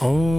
Oh.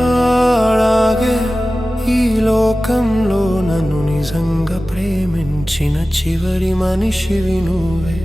అమ్మాడాగే ఈ లోకంలో నన్ను నిజంగా ప్రేమించిన చివరి మనిషివి నువ్వే.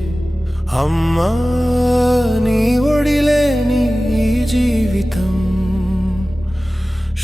అమ్మా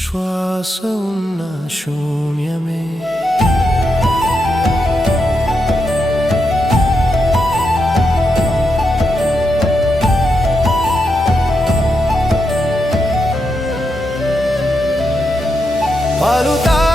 శ్వాస ఉన్న శూన్యమే. పలుతా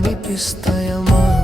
не Ніби стаємо